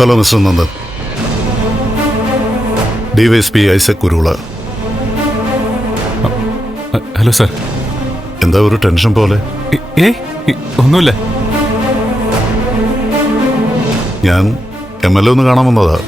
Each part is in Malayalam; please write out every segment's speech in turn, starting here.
Hello mister Nandan DYSP Isaac Kurula. Hello sir. എന്താ ഒരു ടെൻഷൻ പോലെ? ഏ- ഒന്നുമില്ല. ഞാൻ എം എൽ എ ഒന്ന് കാണാൻ വന്നതാ.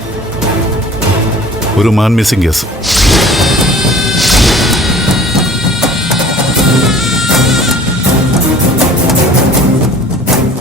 ഒരു മാൻ മിസ്സിംഗ് കേസ്.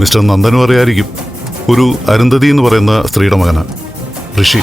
മിസ്റ്റർ നന്ദനും അറിയായിരിക്കും. ഒരു അരുന്ധതി എന്ന് പറയുന്ന സ്ത്രീയുടെ മകന് ഋഷി.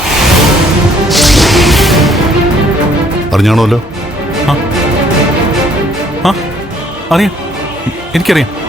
അറിഞ്ഞാണോല്ലോ അറിയാം. എനിക്കറിയാം.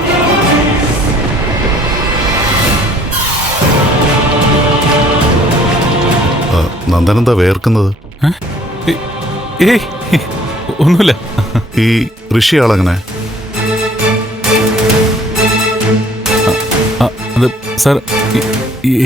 നന്ദനെന്താ വേർക്കുന്നത്? ഏയ്. ഒന്നുമില്ല. ഈ ഋഷി ആളെങ്ങനെ അത് സാർ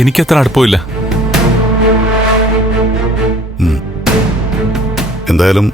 എനിക്കത്ര അടുപ്പമില്ല. എന്തായാലും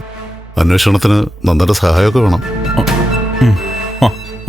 അന്വേഷണത്തിന് നന്ദന്റെ സഹായമൊക്കെ വേണം.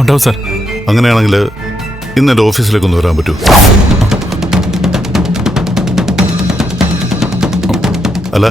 ഉണ്ടാവും സാർ. അങ്ങനെയാണെങ്കിൽ ഇന്ന് എന്റെ ഓഫീസിലേക്ക് ഒന്ന് വരാൻ പറ്റൂ. അല്ല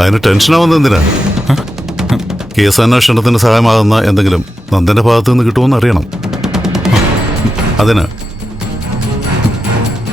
അതിന് ടെൻഷനാവുന്ന എന്തിനാ? കേസ് അന്വേഷണത്തിന് സഹായമാകുന്ന എന്തെങ്കിലും നന്ദന്റെ ഭാഗത്തുനിന്ന് നിന്ന് കിട്ടുമെന്ന് അറിയണം അതിന്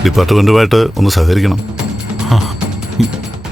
ഡിപ്പാർട്ട്മെന്റുമായിട്ട് ഒന്ന് സഹകരിക്കണം.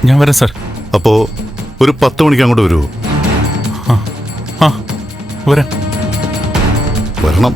ഞാൻ വരാം സാർ. അപ്പോ ഒരു പത്ത് മണിക്ക് അങ്ങോട്ട് വരുമോ ആ വരാം. വരണം.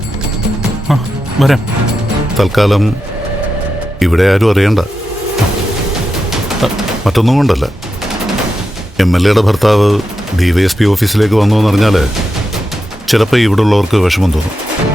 ആ വരാം. തൽക്കാലം ഇവിടെ ആരും അറിയണ്ട. മറ്റൊന്നും കൊണ്ടല്ല. എം എൽ എയുടെ ഭർത്താവ് ഡി വൈ എസ് പി ഓഫീസിലേക്ക് വന്നു എന്നറിഞ്ഞാൽ ചിലപ്പോൾ ഇവിടെ ഉള്ളവർക്ക് വിഷമം തോന്നും.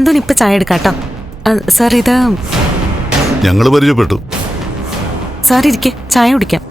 നന്ദുൻ ഇപ്പൊ ചായ എടുക്കാട്ടോ. സാർ ഇത് ഞങ്ങൾ പരിചയപ്പെട്ടു. സാർ ഇരിക്കെ ചായ കുടിക്കാം.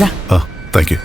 ദാ, ആ താങ്ക് യു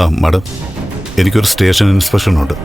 ആ മാഡം എനിക്കൊരു സ്റ്റേഷൻ ഇൻസ്പെക്ഷൻ ഉണ്ട്.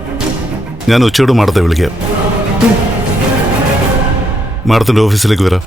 ഞാൻ ഉച്ചയോട് മാഡത്തെ വിളിക്കാം. മാഡത്തിന്റെ ഓഫീസിലേക്ക് വരാം.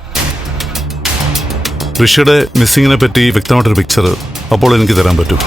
ഋഷിയുടെ മിസ്സിങ്ങിനെ പറ്റി വ്യക്തമായിട്ടൊരു പിക്ചർ അപ്പോൾ എനിക്ക് തരാൻ പറ്റും.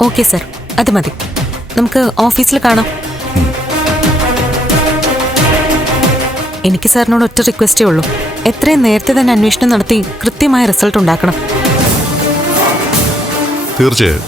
Okay sir. അത് മതി. നമുക്ക് ഓഫീസിൽ കാണാം. എനിക്ക് സാറിനോട് ഒറ്റ റിക്വസ്റ്റേ ഉള്ളൂ. എത്രയും നേരത്തെ തന്നെ അന്വേഷണം നടത്തി കൃത്യമായ റിസൾട്ട് ഉണ്ടാക്കണം. തീർച്ചയായും.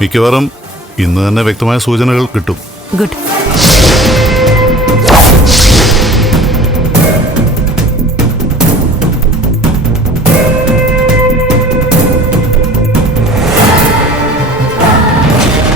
മിക്കവാറും ഇന്ന് തന്നെ വ്യക്തമായ സൂചനകൾ കിട്ടും. ഗുഡ്